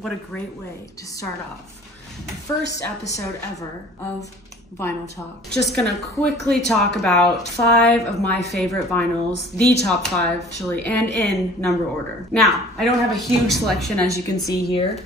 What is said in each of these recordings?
What a great way to start off the first episode ever of Vinyl Talk. Just gonna quickly talk about five of my favorite vinyls, the top five actually, and in number order. Now, I don't have a huge selection as you can see here,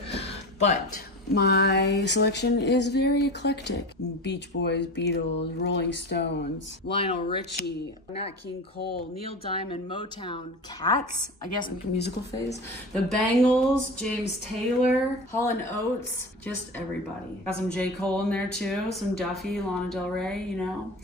but my selection is very eclectic. Beach Boys, Beatles, Rolling Stones, Lionel Richie, Nat King Cole, Neil Diamond, Motown, Cats, I guess musical phase, The Bangles, James Taylor, Hall and Oates, just everybody. Got some J. Cole in there too, some Duffy, Lana Del Rey, you know,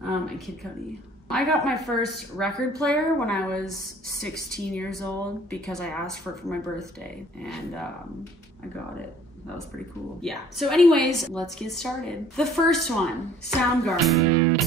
um, and Kid Cudi. I got my first record player when I was 16 years old because I asked for it for my birthday and um, I got it. That was pretty cool. Yeah. So anyways, let's get started. The first one, Soundgarden.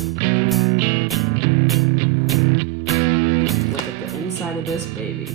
Look at the inside of this baby.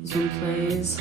This one plays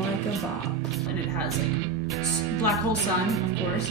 like a bop. And it has like Black Hole Sun, of course.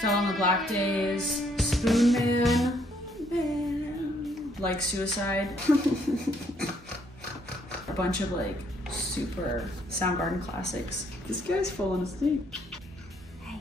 Fell on the Black Days, Spoonman, Man, like Suicide. a bunch of like super Soundgarden classics. This guy's falling asleep. Hey,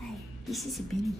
hey, this is a Benny.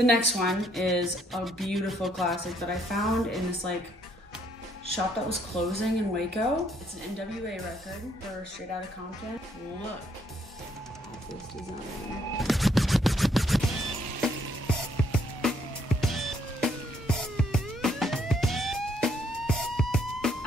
The next one is a beautiful classic that I found in this like shop that was closing in Waco. It's an NWA record for Straight Outta Compton. Look at this design.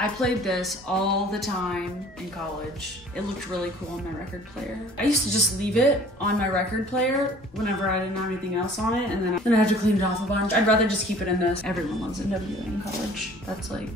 I played this all the time in college. It looked really cool on my record player. I used to just leave it on my record player whenever I didn't have anything else on it, and then, then I had to clean it off a bunch. I'd rather just keep it in this. Everyone loves NWA in college. That's like,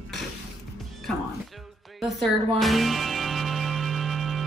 come on. The third one,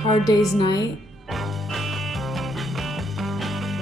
Hard Day's Night.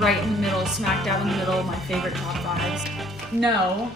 Right in the middle, smack dab in the middle, my favorite top fives. No,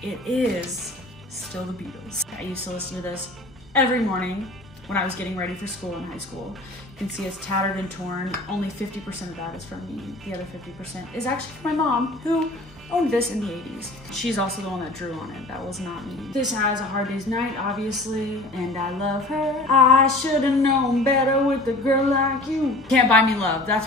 it is still the Beatles. I used to listen to this every morning when I was getting ready for school in high school. You can see it's tattered and torn. Only 50% of that is from me. The other 50% is actually from my mom, who owned this in the 80s. She's also the one that drew on it. That was not me. This has a hard day's night, obviously, and I love her. I should have known better with a girl like you. Can't Buy Me Love. That's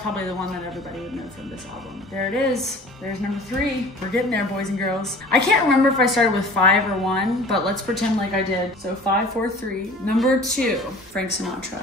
probably the one that everybody would know from this album. There it is. There's number three. We're getting there, boys and girls. I can't remember if I started with five or one, but let's pretend like I did. So five, four, three. Number two, Frank Sinatra.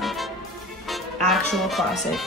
Actual classic.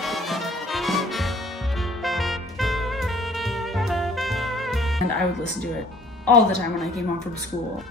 I would listen to it all the time when I came home from school.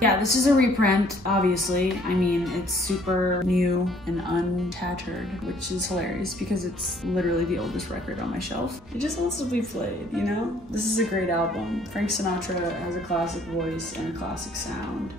Yeah, this is a reprint, obviously. I mean, it's super new and untattered, which is hilarious because it's literally the oldest record on my shelf. It just wants to be played, you know? This is a great album. Frank Sinatra has a classic voice and a classic sound.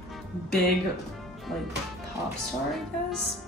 Big, like, pop star, I guess?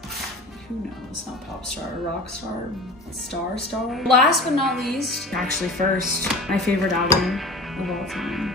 Who knows? Not pop star, rock star, star star. Last but not least, actually first, my favorite album of all time.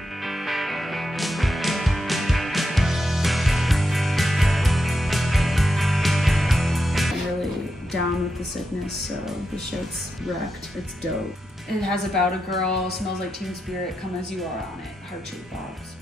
Really down with the sickness, so the shit's wrecked. It's dope. It has about a girl, smells like Teen Spirit, come as you are on it, heart-shaped box.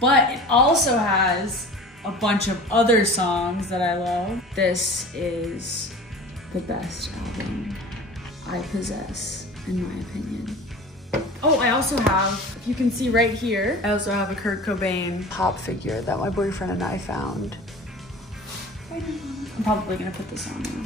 But it also has a bunch of other songs that I love. This is the best album I possess, in my opinion. Oh, I also have, if you can see right here, I also have a Kurt Cobain pop figure that my boyfriend and I found. I'm probably gonna put this on now.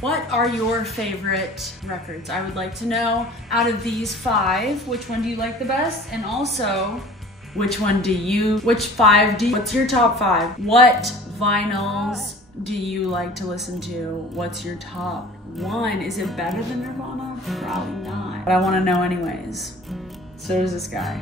What are your favorite records? I would like to know out of these five, which one do you like the best? And also, which one do you, which five do you, what's your top five? What vinyls do you like to listen to? What's your top one? Is it better than Nirvana? Probably not. But I wanna know anyways. So does this guy.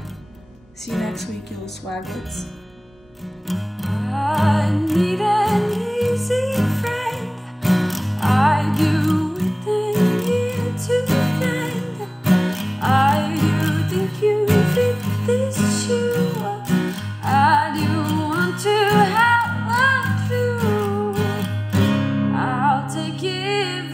See you next week, you little swaglets.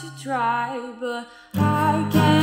to try, but I can't.